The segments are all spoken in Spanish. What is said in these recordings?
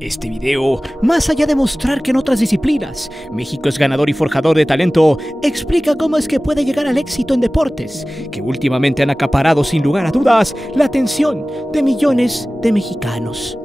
Este video, más allá de mostrar que en otras disciplinas México es ganador y forjador de talento, explica cómo es que puede llegar al éxito en deportes, que últimamente han acaparado sin lugar a dudas la atención de millones de mexicanos.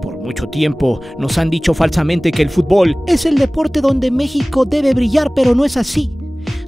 Por mucho tiempo nos han dicho falsamente que el fútbol es el deporte donde México debe brillar, pero no es así.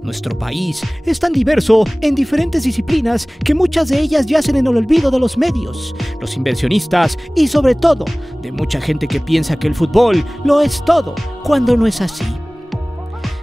Nuestro país es tan diverso en diferentes disciplinas que muchas de ellas yacen en el olvido de los medios, los inversionistas y sobre todo de mucha gente que piensa que el fútbol lo es todo, cuando no es así.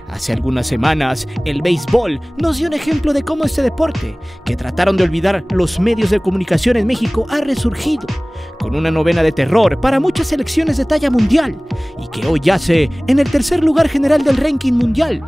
Hace algunas semanas, el béisbol nos dio un ejemplo de cómo este deporte, que trataron de olvidar los medios de comunicación en México, ha resurgido, con una novena de terror para muchas selecciones de talla mundial, y que hoy yace en el tercer lugar general del ranking mundial,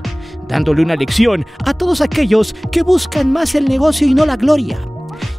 dándole una lección a todos aquellos que buscan más el negocio y no la gloria.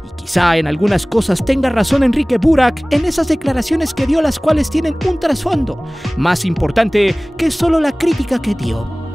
Y quizá en algunas cosas tenga razón Enrique Burak en esas declaraciones que dio las cuales tienen un trasfondo, más importante que solo la crítica que dio.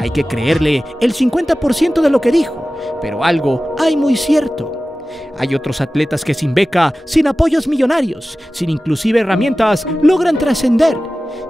Hay que creerle el 50% de lo que dijo, pero algo hay muy cierto. Hay otros atletas que sin beca, sin apoyos millonarios, sin inclusive herramientas, logran trascender.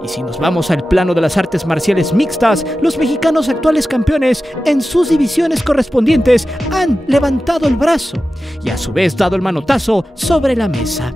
Y si nos vamos al plano de las artes marciales mixtas, los mexicanos actuales campeones en sus divisiones correspondientes han levantado el brazo y a su vez dado el manotazo sobre la mesa.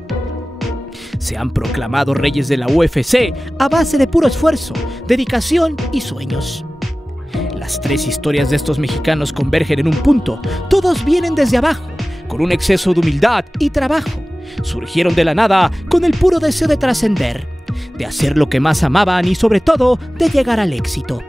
Se han proclamado reyes de la UFC a base de puro esfuerzo, dedicación y sueños. Las tres historias de estos mexicanos convergen en un punto. Todos vienen desde abajo, con un exceso de humildad y trabajo. Surgieron de la nada con el puro deseo de trascender, de hacer lo que más amaban y sobre todo de llegar al éxito.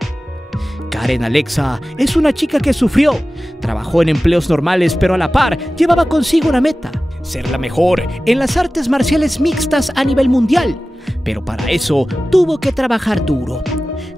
Karen Alexa es una chica que sufrió, trabajó en empleos normales pero a la par llevaba consigo una meta, ser la mejor en las artes marciales mixtas a nivel mundial. Pero para eso tuvo que trabajar duro.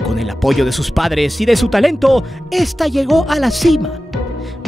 Con el apoyo de sus padres y de su talento, esta llegó a la cima.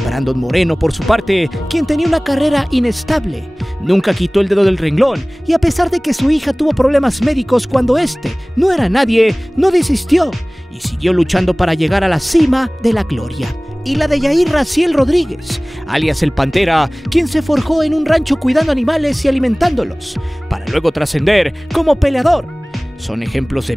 Brandon Moreno, por su parte, quien tenía una carrera inestable, nunca quitó el dedo del renglón y a pesar de que su hija tuvo problemas médicos cuando este no era nadie, no desistió y siguió luchando para llegar a la cima de la gloria. Y la de Yair Raciel Rodríguez, alias el Pantera, quien se forjó en un rancho cuidando animales y alimentándolos, para luego trascender como peleador. Son ejemplos de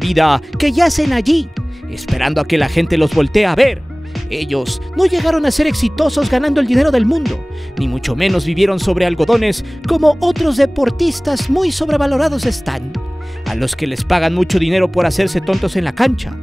vida que yacen allí, esperando a que la gente los voltee a ver ellos no llegaron a ser exitosos ganando el dinero del mundo, ni mucho menos vivieron sobre algodones como otros deportistas muy sobrevalorados están, a los que les pagan mucho dinero por hacerse tontos en la cancha.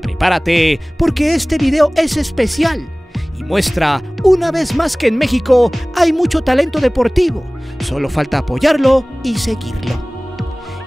Prepárate, porque este video es especial y muestra una vez más que en México hay mucho talento deportivo, solo falta apoyarlo y seguirlo.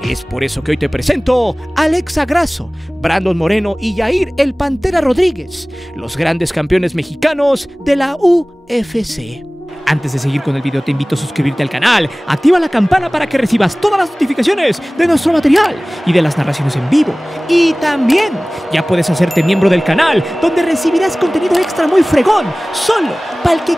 Es por eso que hoy te presento Alexa Grasso, Brandon Moreno y Yair El Pantera Rodríguez, los grandes campeones mexicanos de la UFC. Antes de seguir con el video te invito a suscribirte al canal, activa la campana para que recibas todas las notificaciones de nuestro material y de las narraciones en vivo. Y también ya puedes hacerte miembro del canal, donde recibirás contenido extra muy fregón, solo para el que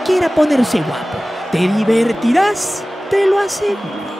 quiera ponerse guapo. Te divertirás, te lo aseguro.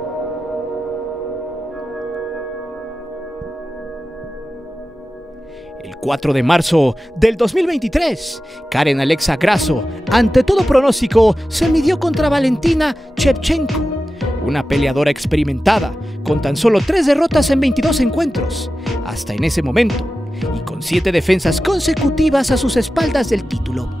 4 de marzo del 2023, Karen Alexa Grasso, ante todo pronóstico, se midió contra Valentina Shevchenko, una peleadora experimentada, con tan solo tres derrotas en 22 encuentros, hasta en ese momento, y con siete defensas consecutivas a sus espaldas del título.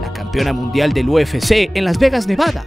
La campeona mundial del UFC en Las Vegas, Nevada.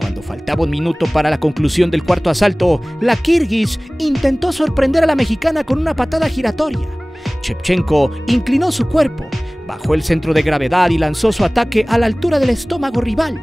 Cuando faltaba un minuto para la conclusión del cuarto asalto, la Kirgis intentó sorprender a la mexicana con una patada giratoria Shevchenko inclinó su cuerpo, bajó el centro de gravedad y lanzó su ataque a la altura del estómago rival.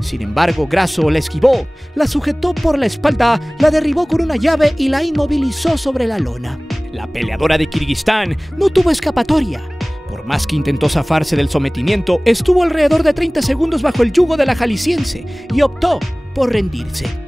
Sin embargo, Grasso la esquivó, la sujetó por la espalda, la derribó con una llave y la inmovilizó sobre la lona. La peleadora de Kirguistán no tuvo escapatoria. Por más que intentó zafarse del sometimiento, estuvo alrededor de 30 segundos bajo el yugo de la jalisciense y optó por rendirse.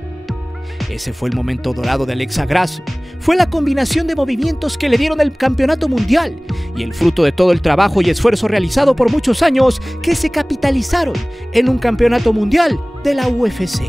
Ese fue el momento dorado de Alexa Grasso. Fue la combinación de movimientos que le dieron el campeonato mundial y el fruto de todo el trabajo y esfuerzo realizado por muchos años que se capitalizaron en un campeonato mundial de la UFC.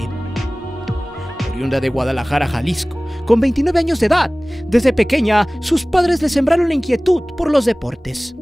Oriunda de Guadalajara, Jalisco, con 29 años de edad, desde pequeña sus padres le sembraron la inquietud por los deportes.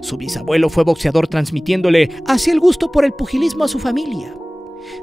Su bisabuelo fue boxeador transmitiéndole así el gusto por el pugilismo a su familia.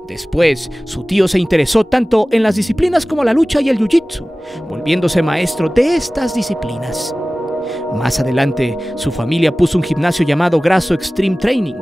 Después, su tío se interesó tanto en las disciplinas como la lucha y el jiu-jitsu, volviéndose maestro de estas disciplinas. Más adelante, su familia puso un gimnasio llamado Grasso Extreme Training.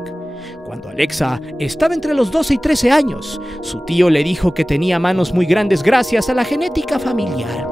Cuando Alexa estaba entre los 12 y 13 años, su tío le dijo que tenía manos muy grandes gracias a la genética familiar.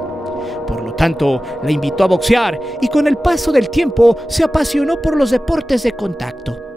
Por lo tanto, la invitó a boxear y con el paso del tiempo se apasionó por los deportes de contacto.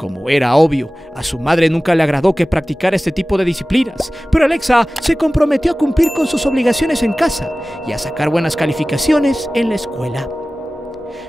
Como era obvio, a su madre nunca le agradó que practicara este tipo de disciplinas, pero Alexa se comprometió a cumplir con sus obligaciones en casa y a sacar buenas calificaciones en la escuela.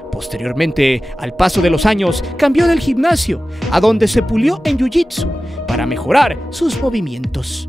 Posteriormente, al paso de los años, cambió del gimnasio, a donde se pulió en Jiu-Jitsu, para mejorar sus movimientos.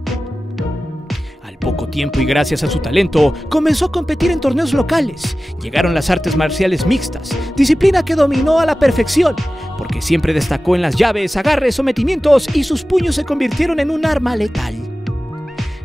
Poco tiempo y gracias a su talento, comenzó a competir en torneos locales. Llegaron las artes marciales mixtas, disciplina que dominó a la perfección, porque siempre destacó en las llaves, agarres, sometimientos y sus puños se convirtieron en un arma letal.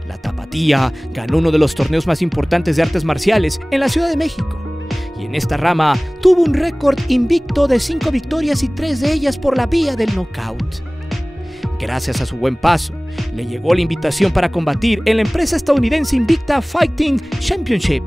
La Tapatía ganó uno de los torneos más importantes de artes marciales en la Ciudad de México y en esta rama tuvo un récord invicto de 5 victorias y 3 de ellas por la vía del knockout. Gracias a su buen paso, le llegó la invitación para combatir en la empresa estadounidense Invicta Fighting Championship.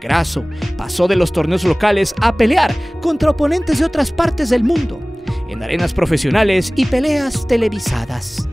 Grasso pasó de los torneos locales a pelear contra oponentes de otras partes del mundo, en arenas profesionales y peleas televisadas.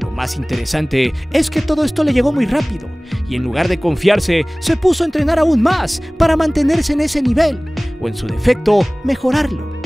Lo más interesante es que todo esto le llegó muy rápido y en lugar de confiarse, se puso a entrenar aún más para mantenerse en ese nivel o en su defecto mejorarlo.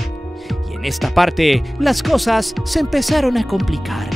En esta parte las cosas se empezaron a complicar.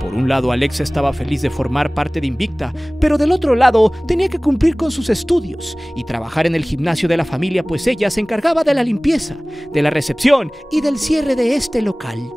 Por un lado, Alexa estaba feliz de formar parte de Invicta, pero del otro lado tenía que cumplir con sus estudios y trabajar en el gimnasio de la familia, pues ella se encargaba de la limpieza, de la recepción y del cierre de este local.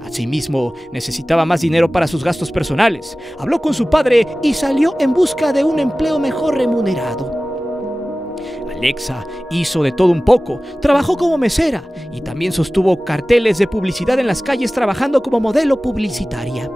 Asimismo, necesitaba más dinero para sus gastos personales. Habló con su padre y salió en busca de un empleo mejor remunerado. Alexa hizo de todo un poco, trabajó como mesera y también sostuvo carteles de publicidad en las calles trabajando como modelo publicitaria.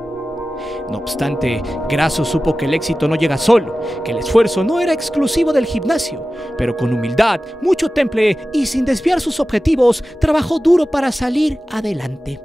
No obstante, Grasso supo que el éxito no llega solo, que el esfuerzo no era exclusivo del gimnasio, pero con humildad, mucho temple y sin desviar sus objetivos, trabajó duro para salir adelante.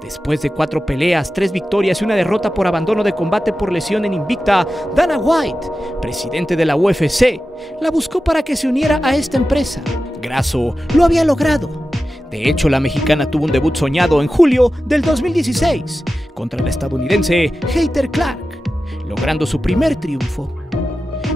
Después de cuatro peleas, tres victorias y una derrota por abandono de combate por lesión en Invicta, Dana White, presidente de la UFC, la buscó para que se uniera a esta empresa. Grasso lo había logrado. De hecho, la mexicana tuvo un debut soñado en julio del 2016 contra el estadounidense Hater Clark, logrando su primer triunfo.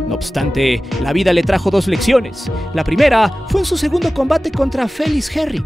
No obstante, la vida le trajo dos lecciones. La primera fue en su segundo combate contra Felix Herrick,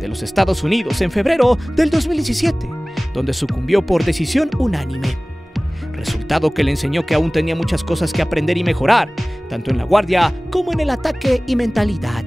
de los Estados Unidos en febrero del 2017, donde sucumbió por decisión unánime. Resultado que le enseñó que aún tenía muchas cosas que aprender y mejorar, tanto en la guardia como en el ataque y mentalidad.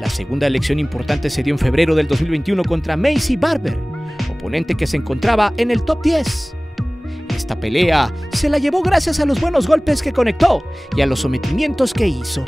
La segunda elección importante se dio en febrero del 2021 contra Macy Barber, oponente que se encontraba en el top 10. Esta pelea se la llevó gracias a los buenos golpes que conectó y a los sometimientos que hizo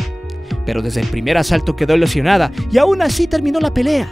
pero desde el primer asalto quedó lesionada y aún así terminó la pelea.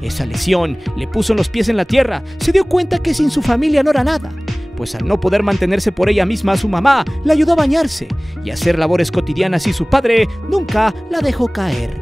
Esa lesión le puso los pies en la tierra, se dio cuenta que sin su familia no era nada, pues al no poder mantenerse por ella misma, su mamá la ayudó a bañarse y a hacer labores cotidianas y su padre nunca la dejó caer.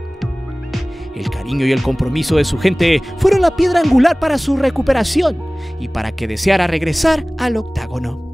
El cariño y el compromiso de su gente fueron la piedra angular para su recuperación y para que deseara regresar al octágono.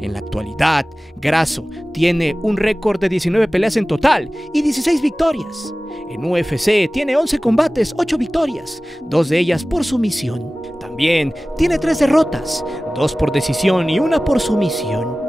En la actualidad, Grasso tiene un récord de 19 peleas en total y 16 victorias. En UFC tiene 11 combates, 8 victorias, dos de ellas por sumisión. También tiene 3 derrotas, 2 por decisión y una por sumisión.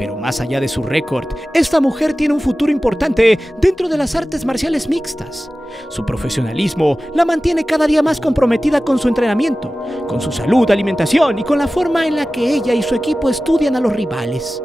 Pero más allá de su récord, esta mujer tiene un futuro importante dentro de las artes marciales mixtas. Su profesionalismo la mantiene cada día más comprometida con su entrenamiento, con su salud, alimentación y con la forma en la que ella y su equipo estudian a los rivales.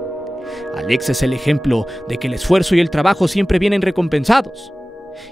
Alex es el ejemplo de que el esfuerzo y el trabajo siempre vienen recompensados.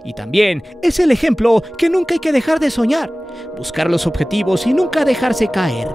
Y también es el ejemplo que nunca hay que dejar de soñar, buscar los objetivos y nunca dejarse caer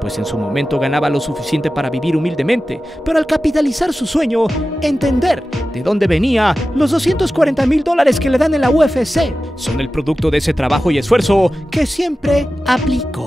pues en su momento ganaba lo suficiente para vivir humildemente, pero al capitalizar su sueño, entender de dónde venía los 240 mil dólares que le dan en la UFC son el producto de ese trabajo y esfuerzo que siempre aplicó.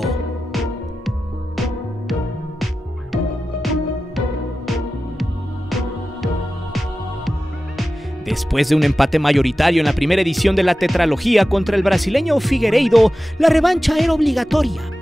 Después de un empate mayoritario en la primera edición de la tetralogía contra el brasileño Figueiredo, la revancha era obligatoria.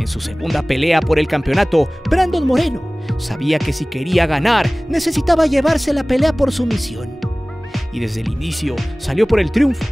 En su segunda pelea por el campeonato, Brandon Moreno sabía que si quería ganar necesitaba llevarse la pelea por sumisión. Y desde el inicio salió por el triunfo.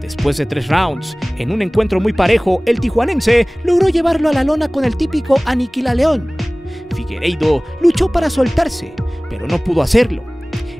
Después de tres rounds, en un encuentro muy parejo, el tijuanense logró llevarlo a la lona con el típico aniquila león. Figueiredo luchó para soltarse, pero no pudo hacerlo.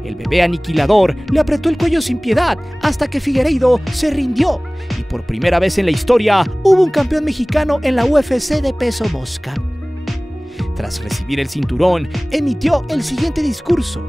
El bebé aniquilador le apretó el cuello sin piedad hasta que Figueiredo se rindió y por primera vez en la historia hubo un campeón mexicano en la UFC de peso mosca. Tras recibir el cinturón, emitió el siguiente discurso.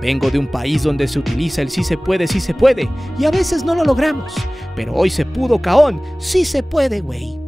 Vengo de un país donde se utiliza el sí se puede, sí se puede, y a veces no lo logramos, pero hoy se pudo, caón, sí se puede, güey.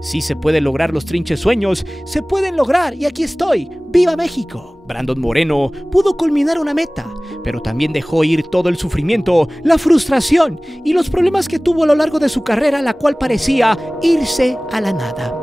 Sí se puede lograr los trinches sueños, se pueden lograr y aquí estoy. ¡Viva México! Brandon Moreno pudo culminar una meta, pero también dejó ir todo el sufrimiento, la frustración y los problemas que tuvo a lo largo de su carrera, la cual parecía irse a la nada.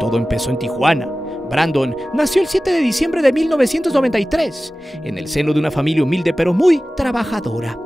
Todo empezó en Tijuana. Brandon nació el 7 de diciembre de 1993, en el seno de una familia humilde pero muy trabajadora.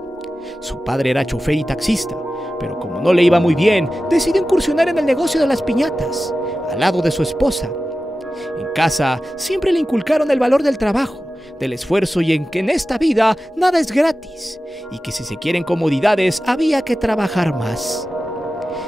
Su padre era chofer y taxista, pero como no le iba muy bien, decidió incursionar en el negocio de las piñatas, al lado de su esposa. En casa siempre le inculcaron el valor del trabajo, del esfuerzo y en que en esta vida nada es gratis, y que si se quieren comodidades había que trabajar más.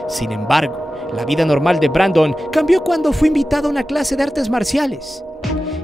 Sin embargo, la vida normal de Brandon cambió cuando fue invitado a una clase de artes marciales.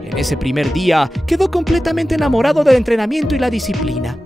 En ese primer día quedó completamente enamorado del entrenamiento y la disciplina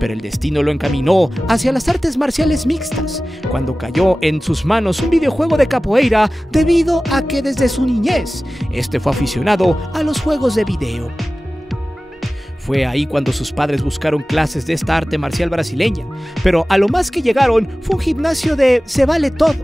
pero el destino lo encaminó hacia las artes marciales mixtas, cuando cayó en sus manos un videojuego de capoeira debido a que desde su niñez este fue aficionado a los juegos de video. Fue ahí cuando sus padres buscaron clases de esta arte marcial brasileña, pero a lo más que llegaron fue un gimnasio de se vale todo,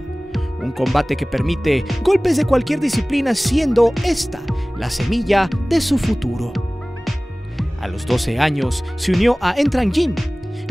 un combate que permite golpes de cualquier disciplina siendo esta la semilla de su futuro. A los 12 años se unió a Entran Gym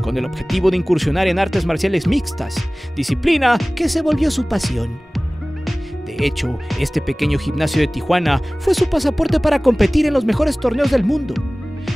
con el objetivo de incursionar en artes marciales mixtas, disciplina que se volvió su pasión. De hecho, este pequeño gimnasio de Tijuana fue su pasaporte para competir en los mejores torneos del mundo.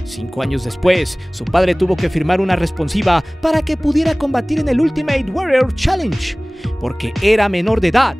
Cinco años después, su padre tuvo que firmar una responsiva para que pudiera combatir en el Ultimate Warrior Challenge, porque era menor de edad.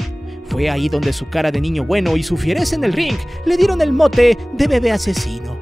Fue ahí donde su cara de niño bueno y su fiereza en el ring le dieron el mote de bebé asesino.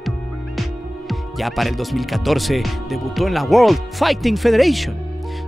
Ya para el 2014 debutó en la World Fighting Federation.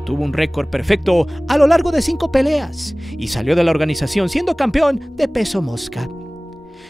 Tuvo un récord perfecto a lo largo de cinco peleas y salió de la organización siendo campeón de peso mosca.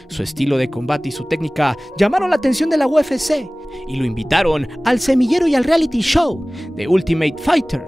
Su estilo de combate y su técnica llamaron la atención de la UFC y lo invitaron al semillero y al reality show de Ultimate Fighter.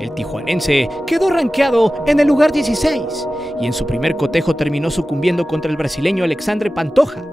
El tijuanense quedó rankeado en el lugar 16 y en su primer cotejo terminó sucumbiendo contra el brasileño Alexandre Pantoja,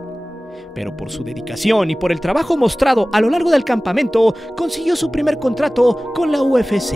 pero por su dedicación y por el trabajo mostrado a lo largo del campamento, consiguió su primer contrato con la UFC.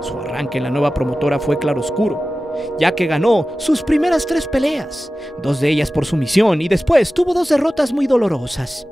Su arranque en la nueva promotora fue claroscuro, ya que ganó sus primeras tres peleas, dos de ellas por sumisión y después tuvo dos derrotas muy dolorosas.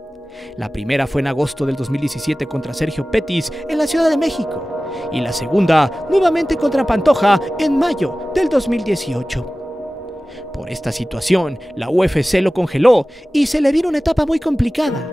La primera fue en agosto del 2017 contra Sergio Petis en la Ciudad de México y la segunda nuevamente contra Pantoja en mayo del 2018. Por esta situación, la UFC lo congeló y se le vino una etapa muy complicada.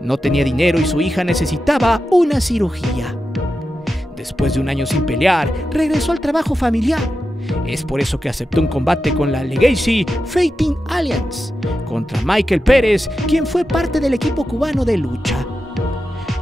No tenía dinero y su hija necesitaba una cirugía. Después de un año sin pelear, regresó al trabajo familiar. Es por eso que aceptó un combate con la Legacy Fighting Alliance contra Michael Pérez, quien fue parte del equipo cubano de lucha.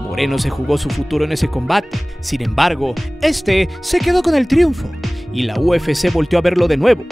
Moreno se jugó su futuro en ese combate, sin embargo, este se quedó con el triunfo y la UFC volteó a verlo de nuevo,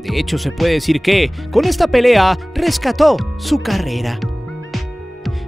de hecho, se puede decir que, con esta pelea, rescató su carrera.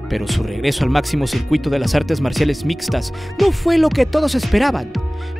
Pero su regreso al máximo circuito de las artes marciales mixtas no fue lo que todos esperaban,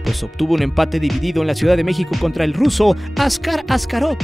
pues obtuvo un empate dividido en la Ciudad de México contra el ruso Askar Askarov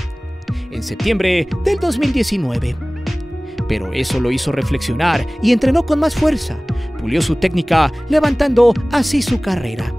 en septiembre del 2019. Pero eso lo hizo reflexionar y entrenó con más fuerza, pulió su técnica, levantando así su carrera.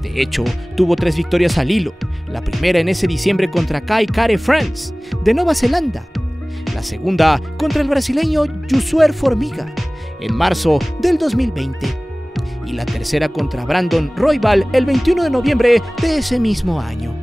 De hecho, tuvo tres victorias al hilo, la primera en ese diciembre contra Kai Kare France, de Nueva Zelanda. La segunda contra el brasileño Jusuer Formiga, en marzo del 2020. Y la tercera contra Brandon Roybal el 21 de noviembre de ese mismo año.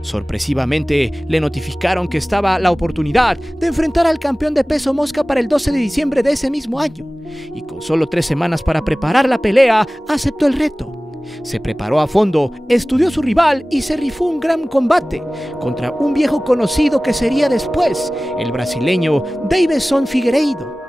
Sorpresivamente, le notificaron que estaba la oportunidad de enfrentar al campeón de peso mosca para el 12 de diciembre de ese mismo año, y con solo tres semanas para preparar la pelea, aceptó el reto. Se preparó a fondo, estudió su rival y se rifó un gran combate contra un viejo conocido que sería después el brasileño Davidson Figueiredo,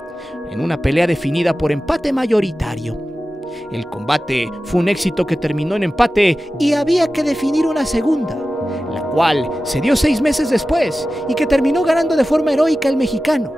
en una pelea definida por empate mayoritario. El combate fue un éxito que terminó en empate y había que definir una segunda, la cual se dio seis meses después y que terminó ganando de forma heroica el mexicano.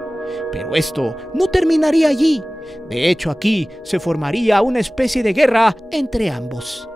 Pero esto no terminaría allí. De hecho, aquí se formaría una especie de guerra entre ambos.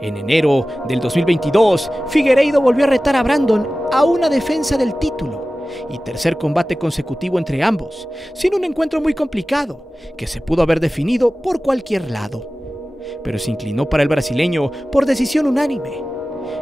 En enero del 2022, Figueiredo volvió a retar a Brandon a una defensa del título y tercer combate consecutivo entre ambos, sin un encuentro muy complicado, que se pudo haber definido por cualquier lado. Pero se inclinó para el brasileño por decisión unánime.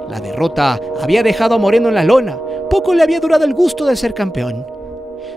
La derrota había dejado a Moreno en la lona, poco le había durado el gusto de ser campeón.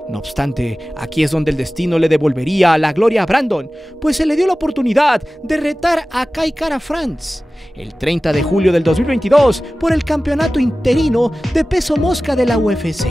No obstante, aquí es donde el destino le devolvería la gloria a Brandon, pues se le dio la oportunidad de retar a Kai Kara France el 30 de julio del 2022 por el campeonato interino de peso mosca de la UFC.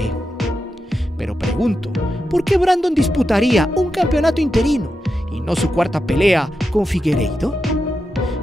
Pero pregunto, ¿por qué Brandon disputaría un campeonato interino y no su cuarta pelea con Figueiredo?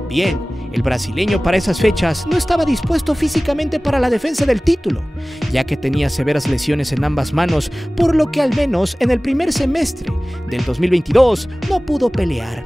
Bien, el brasileño para esas fechas no estaba dispuesto físicamente para la defensa del título, ya que tenía severas lesiones en ambas manos, por lo que al menos en el primer semestre del 2022 no pudo pelear.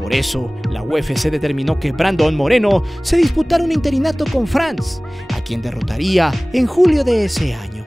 Por eso, la UFC determinó que Brandon Moreno se disputara un interinato con Franz, a quien derrotaría en julio de ese año.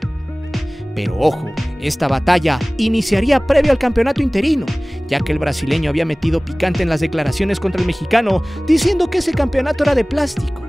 Pero ojo, esta batalla iniciaría previo al campeonato interino, ya que el brasileño había metido picante en las declaraciones contra el mexicano, diciendo que ese campeonato era de plástico,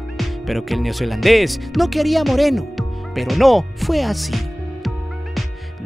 pero que el neozelandés no quería Moreno. Pero no fue así.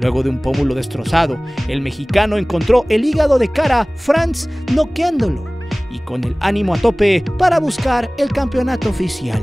Luego de un pómulo destrozado, el mexicano encontró el hígado de cara Franz noqueándolo y con el ánimo a tope para buscar el campeonato oficial.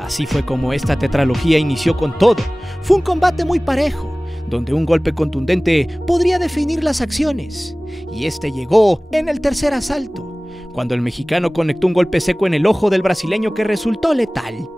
Así fue como esta tetralogía inició con todo. Fue un combate muy parejo, donde un golpe contundente podría definir las acciones. Y este llegó en el tercer asalto, cuando el mexicano conectó un golpe seco en el ojo del brasileño que resultó letal.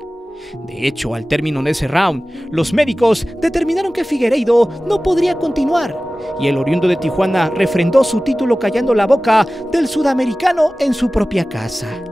De hecho, al término de ese round, los médicos determinaron que Figueiredo no podría continuar y el oriundo de Tijuana refrendó su título callando la boca del sudamericano en su propia casa.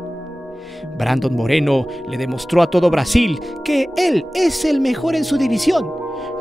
Brandon Moreno le demostró a todo Brasil que él es el mejor en su división,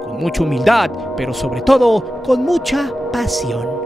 con mucha humildad, pero sobre todo con mucha pasión.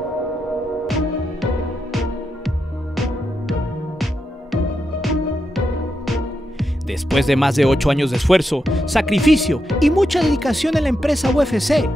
Después de más de ocho años de esfuerzo, sacrificio y mucha dedicación en la empresa UFC,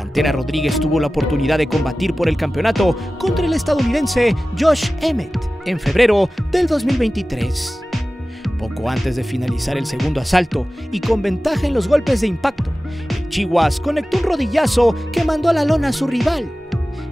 Pantera Rodríguez tuvo la oportunidad de combatir por el campeonato contra el estadounidense Josh Emmett en febrero del 2023. Poco antes de finalizar el segundo asalto y con ventaja en los golpes de impacto, el Chihuas conectó un rodillazo que mandó a la lona a su rival.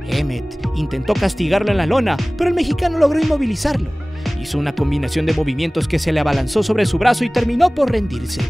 Emmet intentó castigarlo en la lona, pero el mexicano logró inmovilizarlo. Hizo una combinación de movimientos que se le abalanzó sobre su brazo y terminó por rendirse.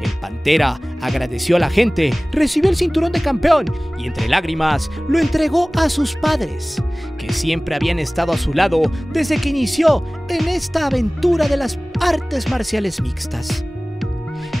El Pantera agradeció a la gente, recibió el cinturón de campeón y entre lágrimas lo entregó a sus padres, que siempre habían estado a su lado desde que inició en esta aventura de las artes marciales mixtas.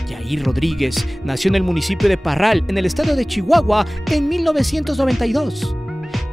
Yair Rodríguez nació en el municipio de Parral, en el estado de Chihuahua, en 1992.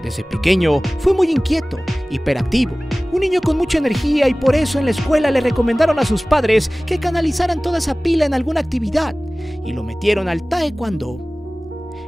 Desde pequeño fue muy inquieto, hiperactivo, un niño con mucha energía y por eso en la escuela le recomendaron a sus padres que canalizaran toda esa pila en alguna actividad y lo metieron al taekwondo.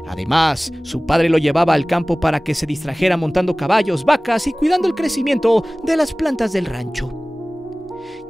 Además, su padre lo llevaba al campo para que se distrajera montando caballos, vacas y cuidando el crecimiento de las plantas del rancho.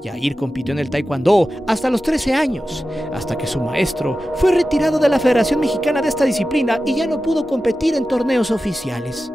Yair compitió en el taekwondo hasta los 13 años, hasta que su maestro fue retirado de la Federación Mexicana de esta disciplina y ya no pudo competir en torneos oficiales.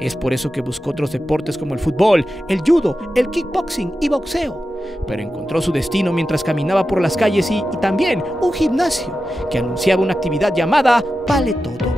Es por eso que buscó otros deportes como el fútbol, el judo, el kickboxing y boxeo. Pero encontró su destino mientras caminaba por las calles y, también un gimnasio que anunciaba una actividad llamada Vale Todo.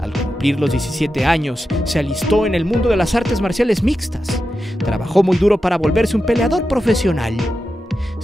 Al cumplir los 17 años, se alistó en el mundo de las artes marciales mixtas. Trabajó muy duro para volverse un peleador profesional.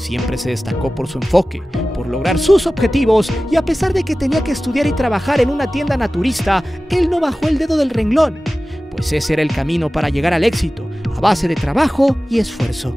Siempre se destacó por su enfoque, por lograr sus objetivos y a pesar de que tenía que estudiar y trabajar en una tienda naturista, él no bajó el dedo del renglón, pues ese era el camino para llegar al éxito, a base de trabajo y esfuerzo.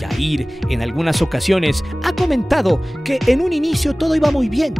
Jair en algunas ocasiones ha comentado que en un inicio todo iba muy bien,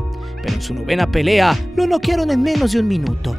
pero en su novena pelea lo noquearon en menos de un minuto.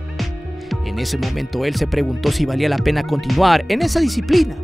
En ese momento él se preguntó si valía la pena continuar en esa disciplina.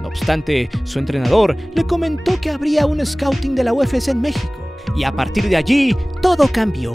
No obstante, su entrenador le comentó que habría un scouting de la UFC en México, y a partir de allí todo cambió.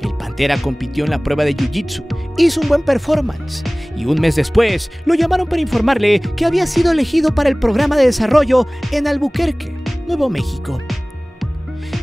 El Pantera compitió en la prueba de Jiu-Jitsu, hizo un buen performance, y un mes después lo llamaron para informarle que había sido elegido para el programa de desarrollo en Albuquerque, Nuevo México.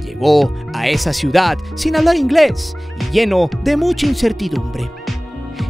Llegó a esa ciudad sin hablar inglés y lleno de mucha incertidumbre.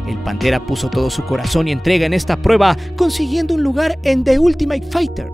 El Pantera puso todo su corazón y entrega en esta prueba, consiguiendo un lugar en The Ultimate Fighter,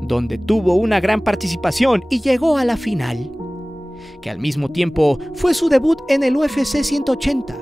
donde tuvo una gran participación y llegó a la final, que al mismo tiempo fue su debut en el UFC 180,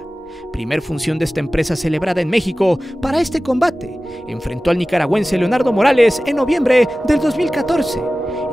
primer función de esta empresa celebrada en México para este combate. Enfrentó al nicaragüense Leonardo Morales en noviembre del 2014,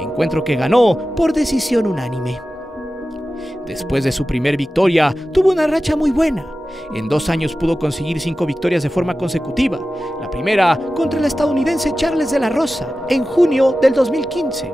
encuentro que ganó por decisión unánime. Después de su primer victoria, tuvo una racha muy buena. En dos años pudo conseguir cinco victorias de forma consecutiva. La primera contra el estadounidense Charles de la Rosa en junio del 2015.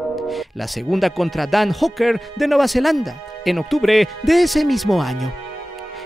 La segunda contra Dan Hooker de Nueva Zelanda en octubre de ese mismo año.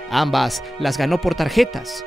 Ambas las ganó por tarjetas.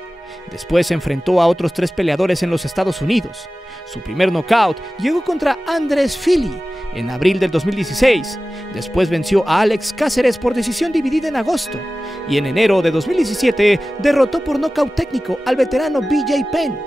Después se enfrentó a otros tres peleadores en los Estados Unidos. Su primer knockout llegó contra Andrés Fili en abril del 2016. Después venció a Alex Cáceres por decisión dividida en agosto. Y en enero de 2017 derrotó por nocaut técnico al veterano BJ Penn.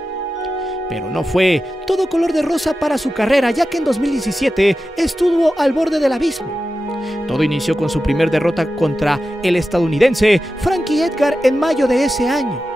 Pero no fue todo color de rosa para su carrera, ya que en 2017 estuvo al borde del abismo. Todo inició con su primer derrota contra el estadounidense Frankie Edgar en mayo de ese año.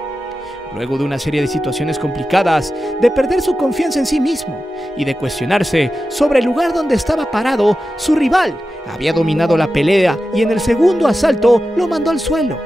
Luego de una serie de situaciones complicadas, de perder su confianza en sí mismo y de cuestionarse sobre el lugar donde estaba parado, su rival había dominado la pelea y en el segundo asalto lo mandó al suelo,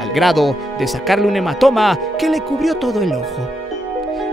al grado de sacarle un hematoma que le cubrió todo el ojo.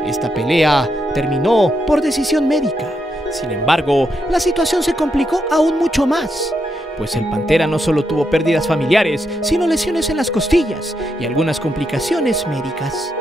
Esta pelea terminó por decisión médica. Sin embargo, la situación se complicó aún mucho más, pues el Pantera no solo tuvo pérdidas familiares, sino lesiones en las costillas y algunas complicaciones médicas.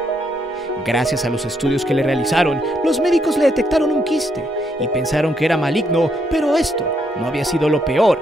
Gracias a los estudios que le realizaron, los médicos le detectaron un quiste y pensaron que era maligno, pero esto no había sido lo peor.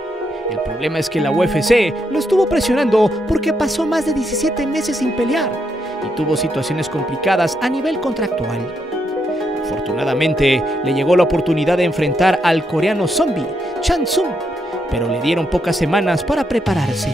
El problema es que la UFC lo estuvo presionando porque pasó más de 17 meses sin pelear y tuvo situaciones complicadas a nivel contractual. Afortunadamente, le llegó la oportunidad de enfrentar al coreano zombie, Chan Sung, pero le dieron pocas semanas para prepararse.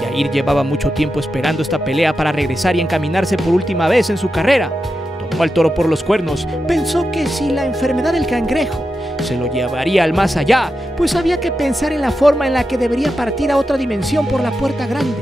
Yair llevaba mucho tiempo esperando esta pelea para regresar y encaminarse por última vez en su carrera. Tomó al toro por los cuernos, pensó que si la enfermedad del cangrejo se lo llevaría al más allá, pues había que pensar en la forma en la que debería partir a otra dimensión por la puerta grande.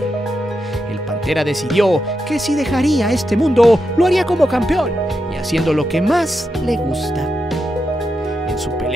El Pantera decidió que si dejaría este mundo, lo haría como campeón y haciendo lo que más le gusta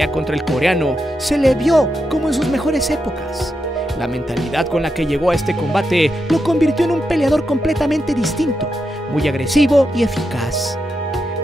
contra el coreano se le vio como en sus mejores épocas. La mentalidad con la que llegó a este combate lo convirtió en un peleador completamente distinto, muy agresivo y eficaz.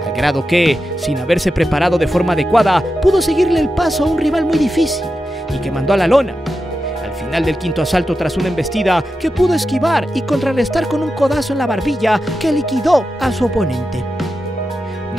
Al grado que, sin haberse preparado de forma adecuada, pudo seguirle el paso a un rival muy difícil y que mandó a la lona. Al final del quinto asalto tras una embestida que pudo esquivar y contrarrestar con un codazo en la barbilla que liquidó a su oponente.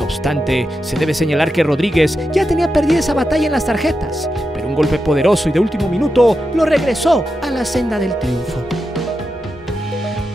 No obstante, se debe señalar que Rodríguez ya tenía perdida esa batalla en las tarjetas, pero un golpe poderoso y de último minuto lo regresó a la senda del triunfo.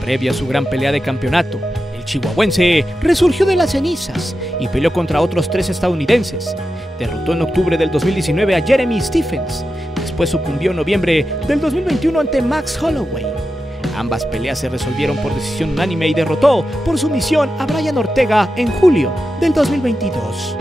Previa a su gran pelea de campeonato, el chihuahuense resurgió de las cenizas y peleó contra otros tres estadounidenses. Derrotó en octubre del 2019 a Jeremy Stephens, después sucumbió en noviembre del 2021 ante Max Holloway Ambas peleas se resolvieron por decisión unánime y derrotó por sumisión a Brian Ortega en julio del 2022.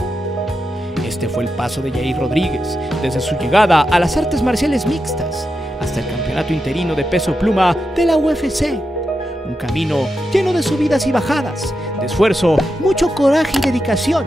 Este fue el paso de Jair Rodríguez desde su llegada a las artes marciales mixtas hasta el campeonato interino de peso pluma de la UFC. Un camino lleno de subidas y bajadas, de esfuerzo, mucho coraje y dedicación,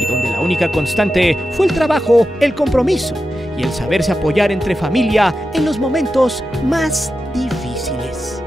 y donde la única constante fue el trabajo, el compromiso y el saberse apoyar entre familia en los momentos más difíciles.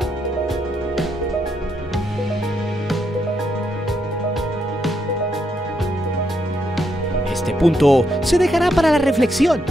Se dejará para la reflexión.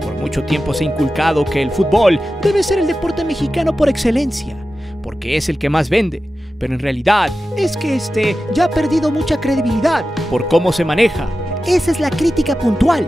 Por mucho tiempo se ha inculcado que el fútbol debe ser el deporte mexicano por excelencia, porque es el que más vende, pero en realidad es que este ya ha perdido mucha credibilidad por cómo se maneja. Esa es la crítica puntual.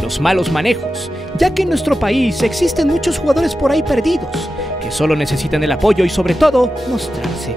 los malos manejos, ya que en nuestro país existen muchos jugadores por ahí perdidos, que solo necesitan el apoyo y sobre todo mostrarse.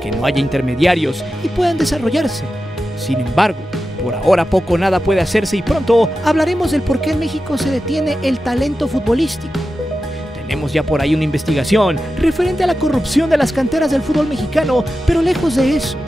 Que no haya intermediarios y puedan desarrollarse. Sin embargo, por ahora poco nada puede hacerse y pronto hablaremos del por qué en México se detiene el talento futbolístico. Tenemos ya por ahí una investigación referente a la corrupción de las canteras del fútbol mexicano, pero lejos de eso.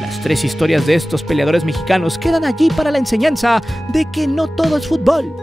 Las tres historias de estos peleadores mexicanos quedan allí para la enseñanza de que no todo es fútbol,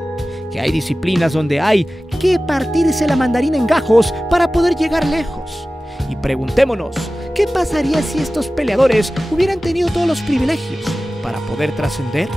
que hay disciplinas donde hay que partirse la mandarina en gajos para poder llegar lejos. Y preguntémonos, ¿qué pasaría si estos peleadores hubieran tenido todos los privilegios para poder trascender?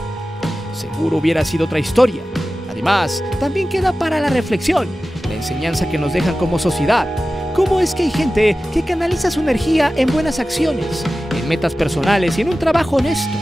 Seguro hubiera sido otra historia. Además, también queda para la reflexión la enseñanza que nos dejan como sociedad. ¿Cómo es que hay gente que canaliza su energía en buenas acciones, en metas personales y en un trabajo honesto?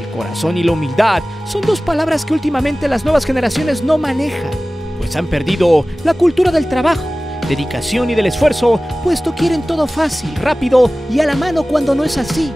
El corazón y la humildad son dos palabras que últimamente las nuevas generaciones no manejan, pues han perdido la cultura del trabajo, dedicación y del esfuerzo, puesto quieren todo fácil, rápido y a la mano cuando no es así.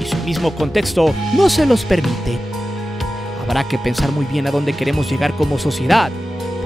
Y su mismo contexto no se los permite. Habrá que pensar muy bien a dónde queremos llegar como sociedad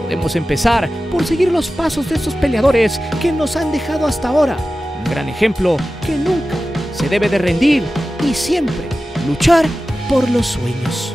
Podemos empezar por seguir los pasos de estos peleadores que nos han dejado hasta ahora. Un gran ejemplo que nunca se debe de rendir y siempre luchar por los sueños.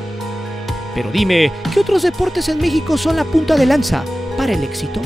Pero dime, ¿qué otros deportes en México son la punta de lanza para el éxito?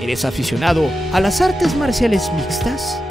¿Eres aficionado a las artes marciales mixtas?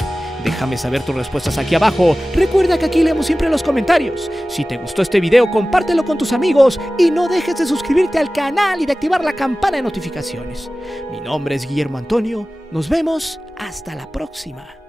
Déjame saber tus respuestas aquí abajo. Recuerda que aquí leemos siempre los comentarios. Si te gustó este video, compártelo con tus amigos y no dejes de suscribirte al canal y de activar la campana de notificaciones. Mi nombre es Guillermo Antonio. Nos vemos hasta la próxima.